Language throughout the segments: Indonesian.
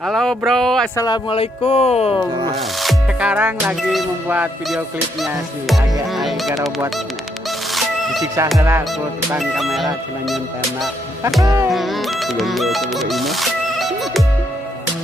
Halo bro, assalamualaikum. Sekarang lagi membuat video klipnya si agak agak robotnya. Disiksa salah aku tukang kamera cina nyentena.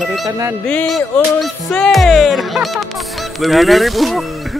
Cerita nanti diusir. lebih ribu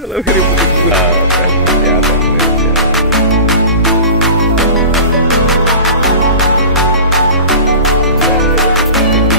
lebih ribu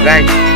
Guys,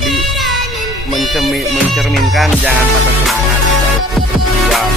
jadi mencemi, mencerminkan jangan patah semangat berjuang.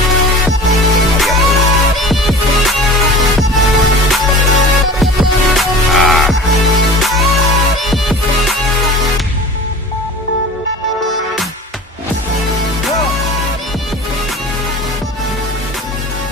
Ah.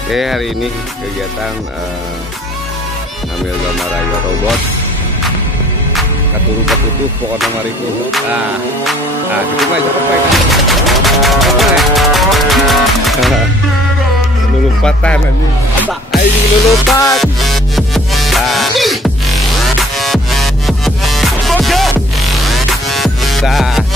Oke hari ini kegiatan eh, ngambil gambar robot katuru katutuh pokoknya mariku ah. Ah gitu mah baik lulumpatan ini ayo lulumpat ah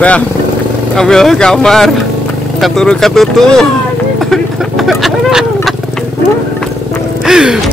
kita ambil gambar katuru katutu.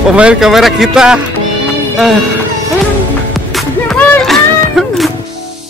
Pemain kamera kita.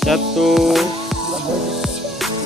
Satu,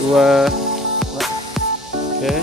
dua, oke,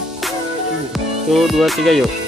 satu, dua, tiga yuk.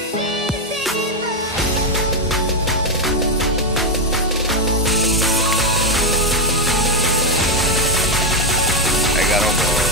Cowboy.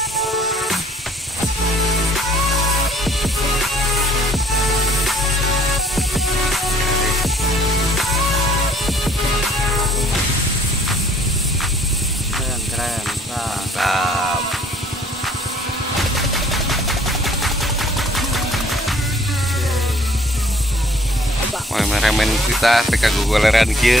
Remen kita teka gugoleran kieu.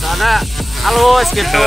Karena halus gitu.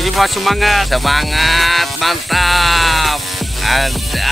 Jadi mau semangat. Semangat, mantap. Ada.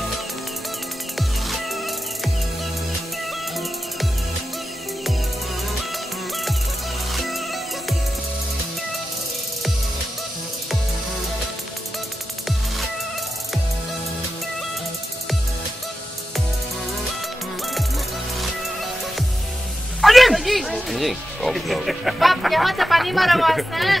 Anjing, goblok. Bab, jangan sepani marah wasan.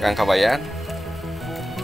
Kang Kabayan.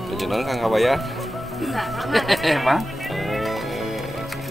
Tujuan Kang Kabayan. Emang?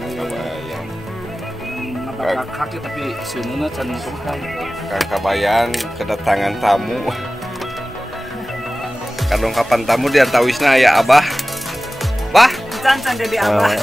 Eh, Kang Kabayan. kaki tapi sununa can Kang Kabayan kedatangan tamu. Kadang kapan tamu di antawisna ya Abah. Bah. Cancan dede abah.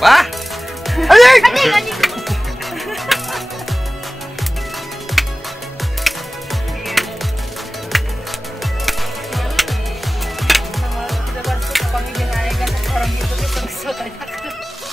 Bah. Anjing.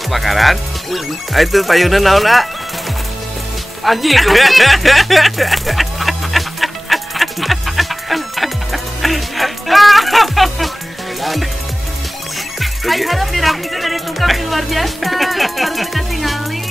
Kebakaran. Ah, itu payunan naon, ah? Anjing. Ay harap dirapikan dari tukang yang luar biasa. Harus dikasih ngali.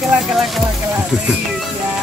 Kelak, kelak, kelak, kelak. Please, ya.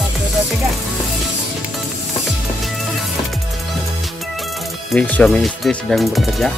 Satu, dua, tiga. Ini suami istri sedang bekerja.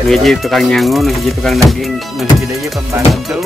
Hiji tukang nyangun, hiji tukang daging, hiji daging pembantu.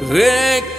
Rick.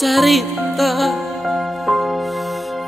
carita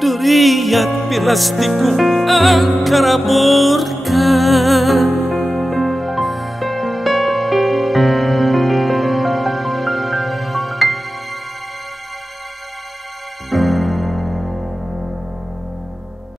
duriat pilas tikung angkaramu